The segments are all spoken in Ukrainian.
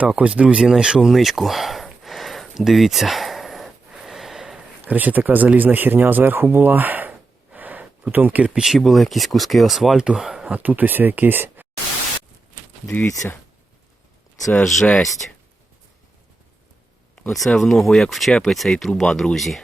Так, ось, друзі, знайшов ничку. Дивіться. Короче, така залізна херня зверху була. Потім кирпичі були якісь куски асфальту, а тут ось якийсь. Дивіться. Це жесть. Оце в ногу як вчепиться і труба, друзі.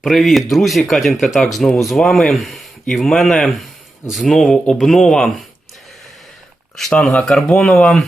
Привіт, друзі! Катін П'ятак знову з вами. І в мене знову обнова. Штанга карбонова,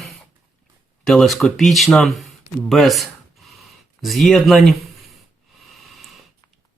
телескопічна, без з'єднань.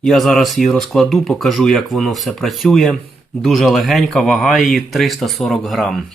Я зараз її розкладу, покажу, як воно все працює. Дуже легенька, вага її 340 грам.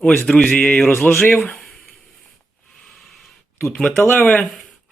Ось, друзі, я її розложив. Тут металеве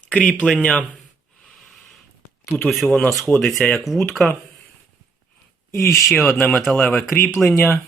кріплення. Тут ось вона сходиться як вудка. І ще одне металеве кріплення.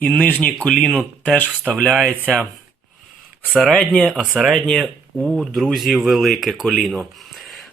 І нижнє коліно теж вставляється середнє, а середнє у друзі велике коліно.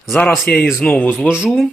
Зараз я її знову зложу.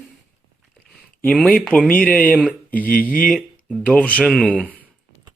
І ми поміряємо її довжину.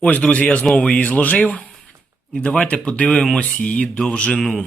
Ось, друзі, я знову її зложив. І давайте подивимось її довжину.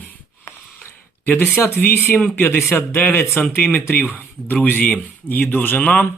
58-59 сантиметрів, друзі, її довжина.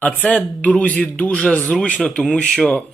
А це, друзі, дуже зручно, тому що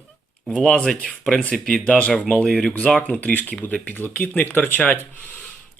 влазить, в принципі, навіть в малий рюкзак, ну трішки буде підлокітник торчать.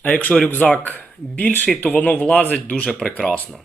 А якщо рюкзак більший, то воно влазить дуже прекрасно.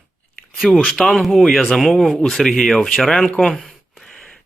Цю штангу я замовив у Сергія Овчаренко.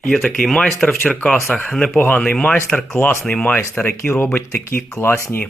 Є такий майстер в Черкасах, непоганий майстер, класний майстер, який робить такі класні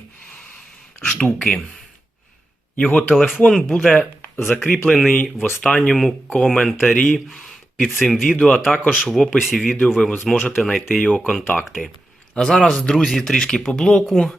штуки. Його телефон буде закріплений в останньому коментарі під цим відео, а також в описі відео ви зможете знайти його контакти. А зараз, друзі, трішки по блоку.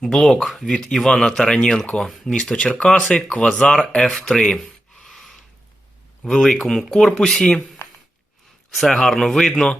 Блок від Івана Тараненко, місто Черкаси, Квазар F3. В великому корпусі. Все гарно видно.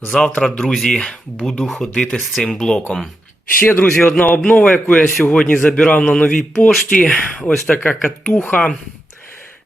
Завтра, друзі, буду ходити з цим блоком. Ще, друзі, одна обнова, яку я сьогодні забирав на новій пошті. Ось така катуха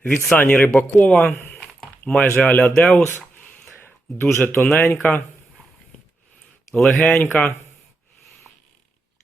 від Сані Рибакова. Майже аля Деус. Дуже тоненька, легенька.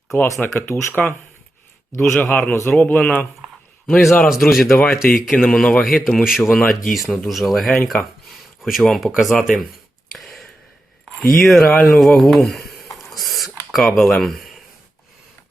Класна катушка. Дуже гарно зроблена. Ну і зараз, друзі, давайте її кинемо на ваги, тому що вона дійсно дуже легенька. Хочу вам показати її реальну вагу з кабелем.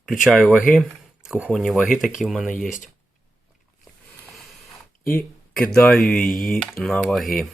Включаю ваги. Кухонні ваги такі в мене є. І кидаю її на ваги.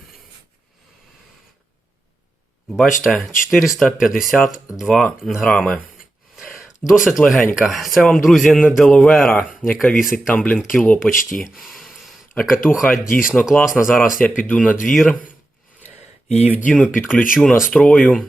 Бачите, 452 грами. Досить легенька. Це вам, друзі, не деловера, яка вісить там, блін, кіло почті. А катуха дійсно класна. Зараз я піду на двір, її вдіну, підключу, настрою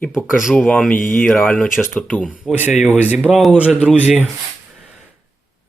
і покажу вам її реальну частоту. Ось я його зібрав уже, друзі.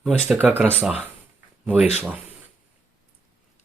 Ось така краса вийшла.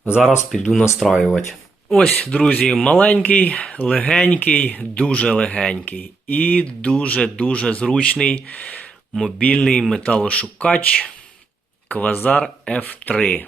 Зараз піду настраювати. Ось, друзі, маленький, легенький, дуже легенький і дуже-дуже зручний мобільний металошукач Квазар F3.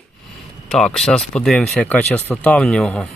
Так, зараз подивимося, яка частота в нього.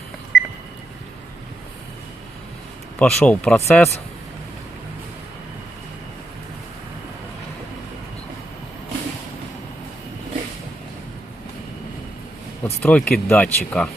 Пішов процес. Отстройки датчика.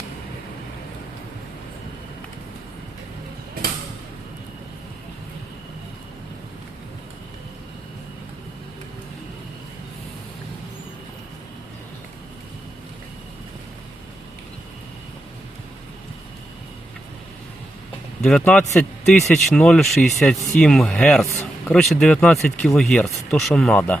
Дев'ятнадцять тисяч 067 Гц. Коротше, 19 кГц, то що треба.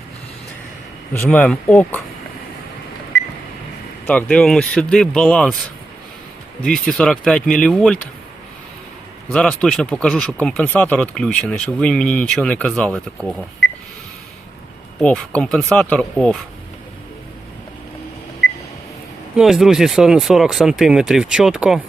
Жмем ок. Так, дивимось сюди. Баланс 245 мВ. Зараз точно покажу, що компенсатор відключений, щоб ви мені нічого не казали такого. Оф. Компенсатор оф. Ну ось, друзі, 40 см чітко.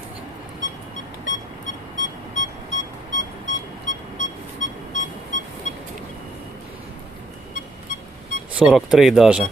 43 даже.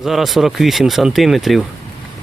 Зараз 48 сантиметрів.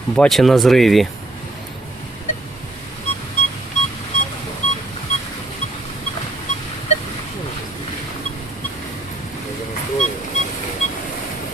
Бачу на зриві.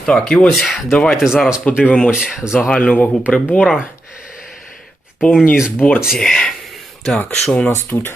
Так, і ось давайте зараз подивимось загальну вагу прибора в повній зборці. Так, що у нас тут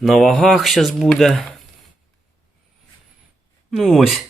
на вагах зараз буде? Ну ось.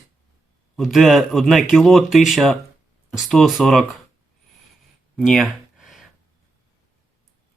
Одне, одне кіло 1140. Ні.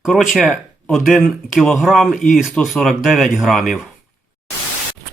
Коротше, 1 кілограм і 149 грамів.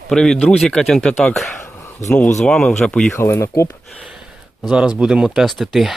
Привіт, друзі, Катян П'ятак. Знову з вами вже поїхали на коп. Зараз будемо тестити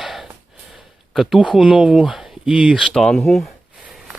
катуху нову і штангу.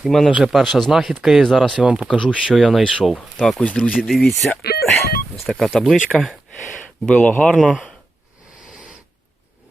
І в мене вже перша знахідка є. Зараз я вам покажу, що я знайшов. Так, ось, друзі, дивіться. Ось така табличка. Було гарно.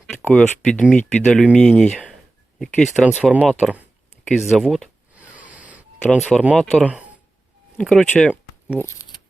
Такою аж під мідь, під алюміній. Якийсь трансформатор, якийсь завод. Трансформатор. Ну, Коротше,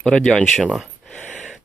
радянщина.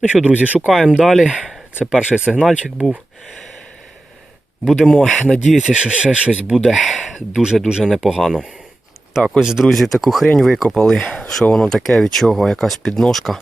Ну що, друзі, шукаємо далі. Це перший сигнальчик був. Будемо надіятися, що ще щось буде дуже-дуже непогано. Так, ось, друзі, таку хрень викопали. Що воно таке, від чого? Якась підножка.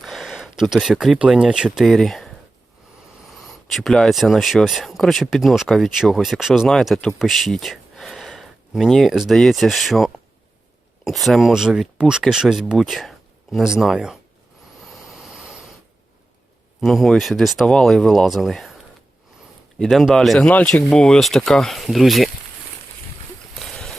Тут ось кріплення 4. Чіпляється на щось. Коротше, підножка від чогось. Якщо знаєте, то пишіть. Мені здається, що це може від пушки щось бути. Не знаю. Ногою сюди ставали і вилазили. Ідемо далі. Сигнальчик був ось така, друзі,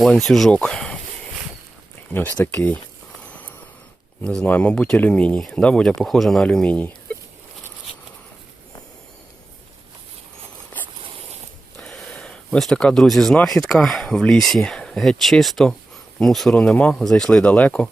ланцюжок. Ось такий. Не знаю, мабуть, алюміній. Да, Будя похоже на алюміній. Ось така, друзі, знахідка в лісі. Геть чисто, мусору нема, зайшли далеко.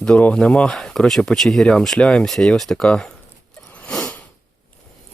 Дорог нема. Коротше, по чигирям шляємося і ось така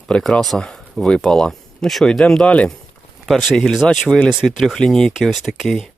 прикраса випала. Ну що, йдемо далі. Перший гільзач виліз від трьохлінійки, ось такий.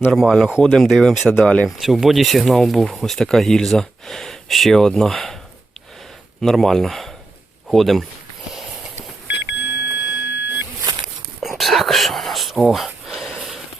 Нормально, ходимо, дивимося далі. В боді сигнал був, ось така гільза. Ще одна. Нормально. Ходимо. Що у нас? О,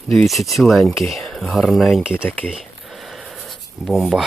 дивіться, ціленький, гарненький такий. Бомба.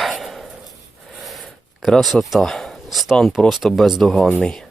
Красота. Стан просто бездоганний.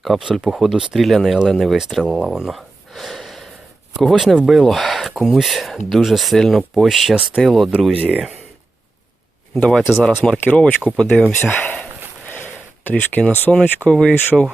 Капсуль, походу, стріляний, але не вистрілила вона. Когось не вбило, комусь дуже сильно пощастило, друзі. Давайте зараз маркіровочку подивимося. Трішки на сонечко вийшов.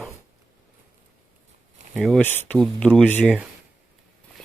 І ось тут, друзі,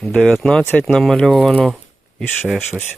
19 намальовано і ще щось.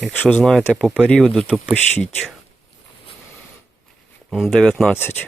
Якщо знаєте по періоду, то пишіть. 19.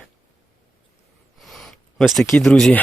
Ось такі, друзі,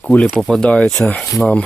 кулі попадаються нам.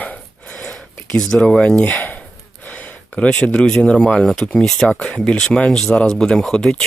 Такі здоровенні. Коротше, друзі, нормально. Тут містяк більш-менш. Зараз будемо ходити,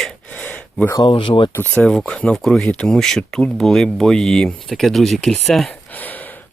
вихажувати тут це навкруги, тому що тут були бої. Таке, друзі, кільце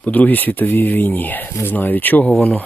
по Другій світовій війні. Не знаю від чого воно.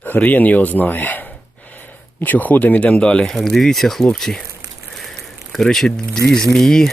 Хрен його знає. Нічого, ходимо, йдемо далі. Так, дивіться, хлопці. Коротше, дві змії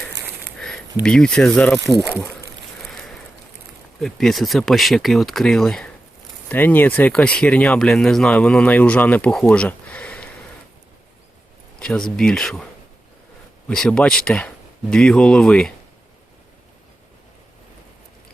б'ються за рапуху. Капець, оце пащеки відкрили. Та ні, це якась херня, блін, не знаю, воно на южа не похоже. Зараз збільшу. Ось бачите, дві голови.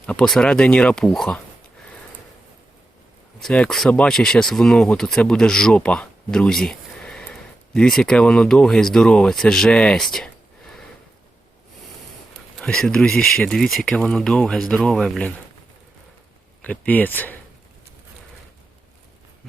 А посередині рапуха. Це як собаче зараз в ногу, то це буде жопа, друзі. Дивіться, яке воно довге і здорове, це жесть. Ось, друзі, ще, дивіться, яке воно довге, здорове, блін. Капець.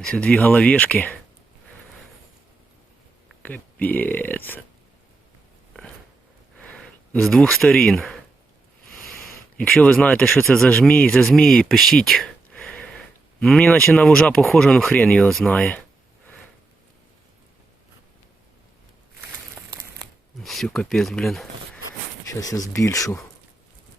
Ось дві головешки. Капець. З двох сторін. Якщо ви знаєте, що це за змії, за змії, пишіть. Мені наче на вужа похоже, ну хрен його знає. Все, капець, блін. Зараз я збільшу.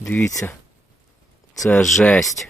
Дивіться. Це жесть.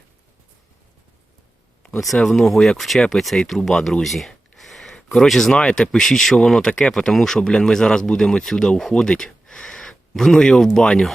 Оце в ногу як вчепиться і труба, друзі. Коротше, знаєте, пишіть, що воно таке, тому що, блін, ми зараз будемо відсюди уходити. Воно його в баню.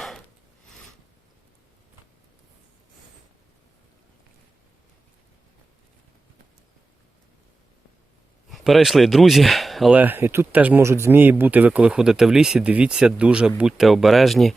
Перейшли друзі, але і тут теж можуть змії бути. Ви коли ходите в лісі, дивіться, дуже будьте обережні.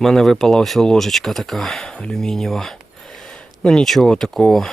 У мене випала ось ложечка така алюмінієва. Ну нічого такого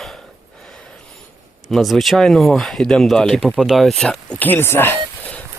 надзвичайного. Йдемо далі. Такі попадаються кільця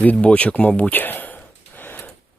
від бочок, мабуть.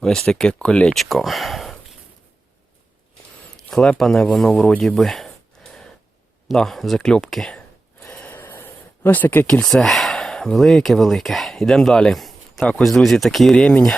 Ось таке колечко. Клепане воно вроді би. Да, закльопки. Ось таке кільце. Велике-велике. Йдемо далі. Так, ось, друзі, такий ремінь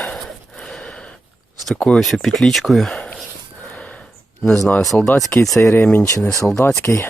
з такою ось петлічкою. Не знаю, солдатський цей ремінь чи не солдатський.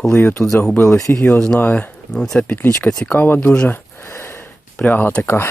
Коли його тут загубили, фіг його знає. Ну, ця петлічка цікава дуже. Пряга така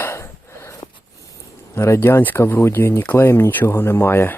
радянська, вроді, ні клеєм, нічого немає.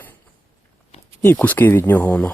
І куски від нього. Ну.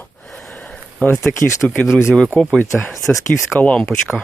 Ось такі штуки, друзі, викопуєте. Це скіфська лампочка.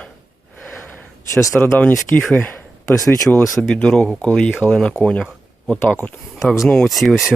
Ще стародавні скіфи присвічували собі дорогу, коли їхали на конях. Отак от. Так, знову ці ось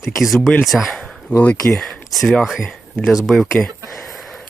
такі зубильця, великі цвяхи для збивки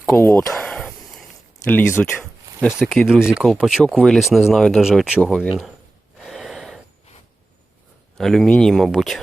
колод лізуть. Ось такий, друзі, колпачок виліз, не знаю навіть від чого він. Алюміній, мабуть.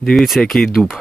Дивіться, який дуб.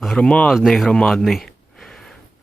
Громадний, громадний.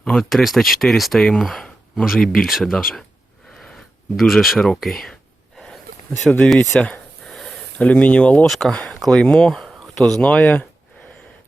От 300-400 йому, може і більше навіть. Дуже широкий. Ось дивіться, алюмінієва ложка, клеймо, хто знає,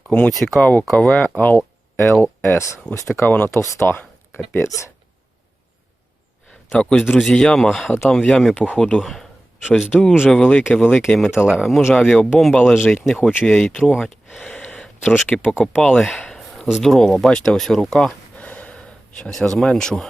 кому цікаво, КВ АЛС. Ось така вона товста, капець. Так, ось, друзі, яма, а там в ямі, походу, щось дуже велике-велике і металеве. Може авіабомба лежить, не хочу я її трогати. Трошки покопали. Здорова, бачите, ось рука. Зараз я зменшу.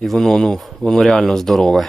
І воно, ну, воно реально здорове.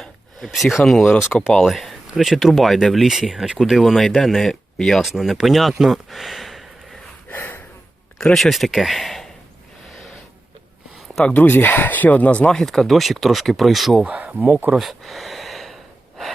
Психанули, розкопали. Коротше, труба йде в лісі, а куди вона йде, не ясно, непонятно. Коротше, ось таке. Так, друзі, ще одна знахідка, дощик трошки пройшов, мокро.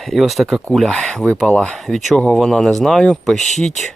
І ось така куля випала. Від чого вона не знаю, пишіть.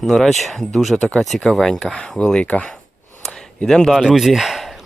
Ну, реч дуже така цікавенька, велика. Йдемо далі. Друзі,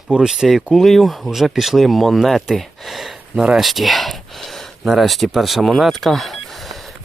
поруч з цією кулею вже пішли монети. Нарешті. Нарешті перша монетка.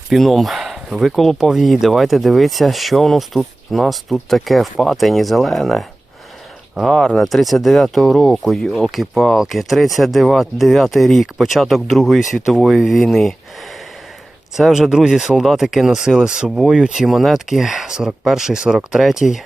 Піном виколупав її. Давайте дивитися, що у нас тут у нас тут таке в патині зелене. Гарне, 39-го року, йолки-палки, 39-й рік, початок Другої світової війни. Це вже, друзі, солдатики носили з собою ці монетки 41-й, 43-й.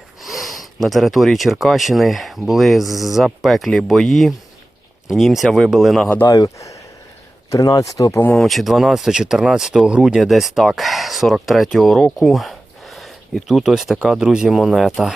На території Черкащини були запеклі бої. Німця вибили, нагадаю, 13, по-моєму, чи 12, 14 грудня, десь так, 43-го року. І тут ось така, друзі, монета.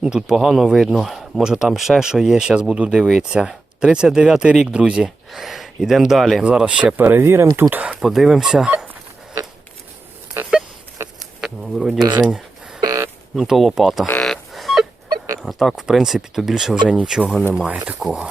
Ну, Тут погано видно, може там ще що є, зараз буду дивитися. 39-й рік, друзі. Йдемо далі. Зараз ще перевіримо тут, подивимося. Вроді вже ну, то лопата. А так, в принципі, то більше вже нічого немає такого.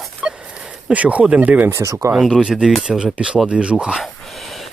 Ну що, ходимо, дивимося, шукаємо. Вон, друзі, дивіться, вже пішла двіжуха.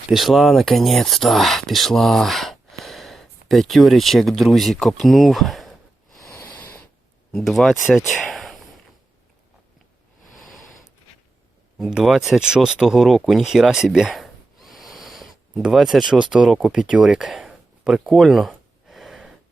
Пішла наконець-то, пішла. П'ятюрічок, друзі, копнув. 20. 26-го року, ніхіра собі. 26-го року п'ятьорик. Прикольно.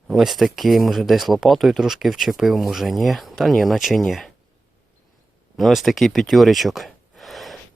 Ось такий, може десь лопатою трошки вчепив, може ні. Та ні, наче ні. Ось такий п'ятьоричок.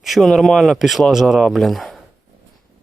Що, нормально пішла жара, блін.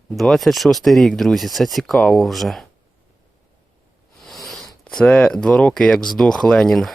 26 рік, друзі, це цікаво вже. Це два роки як здох Ленін.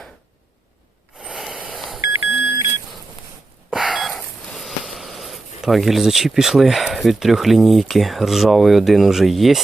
Так, гільзачі пішли від трьох лінійки. Ржавий один уже є.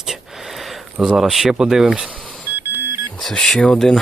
Зараз ще подивимось. Це ще один.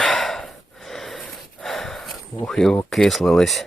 Ох, його кислились.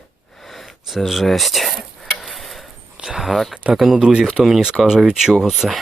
Це жесть. Так, так, а ну, друзі, хто мені скаже від чого це?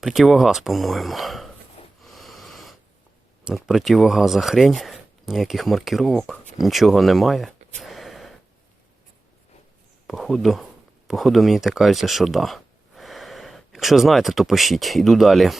Противогаз, по-моєму. От противогаза хрень, ніяких маркировок, нічого немає. Походу, походу мені так кажеться, що да. Якщо знаєте, то пишіть. Іду далі.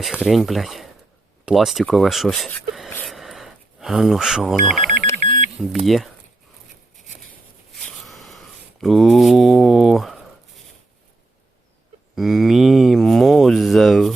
Якась хрень, блядь. Пластикове щось. А ну що воно? Б'є. У Мимоза.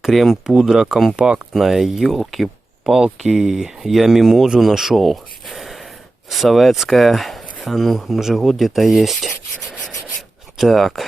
Крем-пудра компактная. Елки-палки. Я мимозу нашел. Советская. А ну, может, год где-то есть. Так.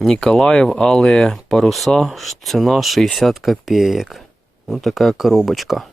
Николаев, алые паруса, цена 60 копеек. Вот такая коробочка.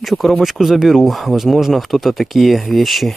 Ничего, коробочку заберу. Возможно, кто-то такие вещи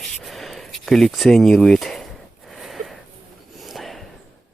колекціонує.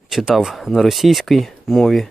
Читав на російській мові,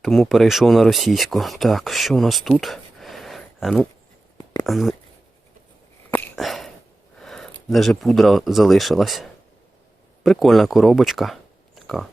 тому перейшов на російську. Так, що у нас тут? А ну, а ну. Даже пудра залишилась. Прикольна коробочка. Така.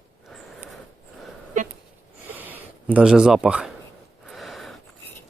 Даже запах.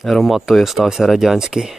Аромат той остався радянський.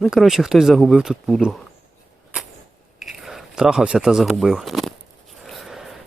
Ну, коротше, хтось загубив тут пудру. Трахався та загубив.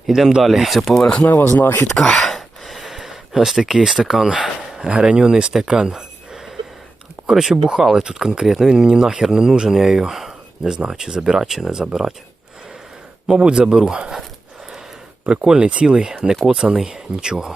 Йдемо далі. Це поверхнева знахідка. Ось такий стакан. Гранений стакан. Коротше, бухали тут конкретно. Він мені нахер не нужен, я його не знаю, чи забирати, чи не забирати. Мабуть, заберу. Прикольний, цілий, не коцаний, нічого.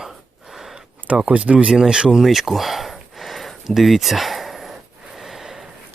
Так, ось, друзі, знайшов ничку. Дивіться.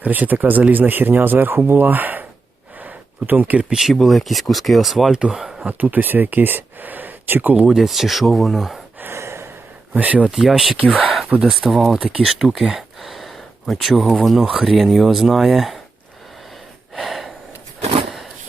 Коротше, така залізна херня зверху була. Потім кирпичі були якісь куски асфальту, а тут ось якийсь чи колодязь, чи що воно. Ось от ящиків подоставав такі штуки. От чого воно хрен його знає.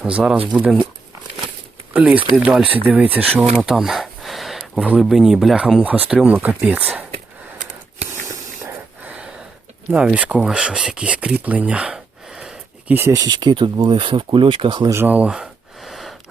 Зараз будемо лізти далі, дивитися, що воно там в глибині. Бляха-муха стрьомно, капець. Да, військове щось, якісь кріплення. Якісь ящички тут були, все в кульочках лежало.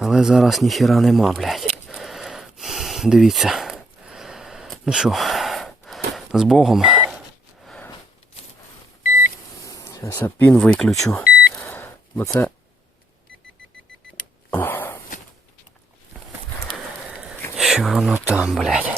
Але зараз ніхіра нема, блядь. Дивіться. Ну що, з Богом. Зараз я пін виключу. Бо це. О. Що воно там, блядь?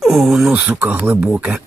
О, воно, сука, глибоке.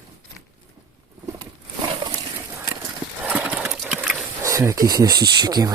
Все якісь ящички.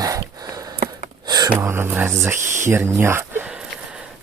Що воно, блядь, за херня?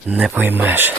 Не поймеш.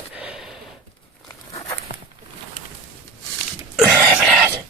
Блядь.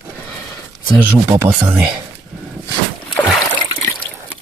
Це жопа, пацани.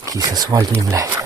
Якісь асфальтні, блядь.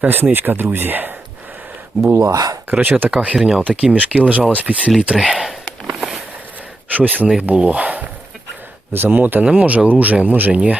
Касничка, друзі. Була. Коротше, така херня. Такі мішки лежали з під селітри. Щось в них було. Замотане, може оружие, може ні.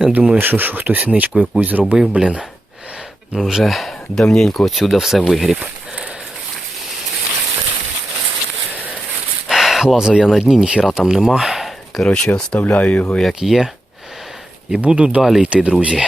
Я думаю, що, що хтось ничку якусь зробив, блін. Ну вже давненько отсюда все вигріб. Лазав я на дні, ніхіра там нема. Коротше, оставляю його як є. І буду далі йти, друзі.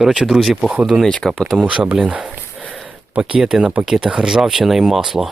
Коротше, друзі, походу ничка, тому що, блін, пакети на пакетах ржавчина і масло.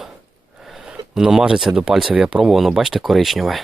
Воно мажеться до пальців, я пробував, воно бачите коричневе.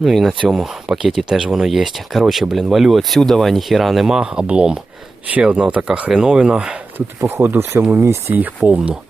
Ну і на цьому пакеті теж воно є. Коротше, блін, валю отсюда, ніхіра нема, облом. Ще одна така хреновина. Тут, походу, в цьому місці їх повно.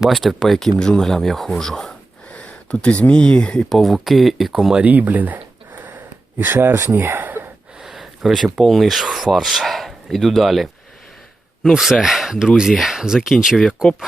Бачите, по яким джунглям я ходжу. Тут і змії, і павуки, і комарі, блін, і шершні. Коротше, повний фарш. Іду далі. Ну все, друзі, закінчив я коп.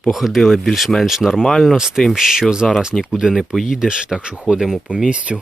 Походили більш-менш нормально з тим, що зараз нікуди не поїдеш, так що ходимо по місцю.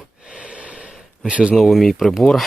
Ось знову мій прибор.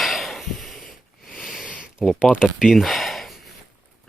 Лопата, пін.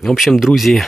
В общем, друзі,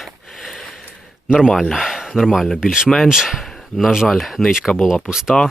нормально, нормально, більш-менш. На жаль, ничка була пуста.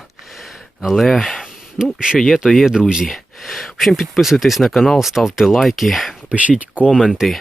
Але, ну, що є, то є, друзі. В общем, підписуйтесь на канал, ставте лайки, пишіть коменти.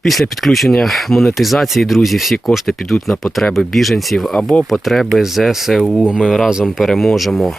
Після підключення монетизації, друзі, всі кошти підуть на потреби біженців або потреби ЗСУ. Ми разом переможемо.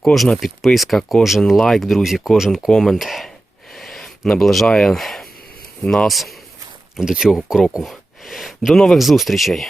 Кожна підписка, кожен лайк, друзі, кожен комент наближає нас до цього кроку. До нових зустрічей!